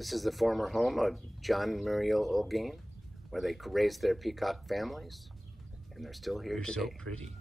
This is the former home of John and Muriel Olguin, where they raised their peacock families, and they're still here You're so today. pretty.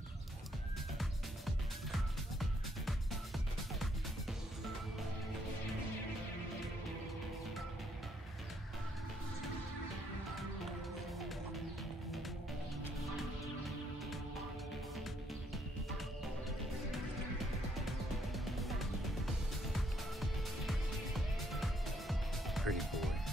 pretty boy.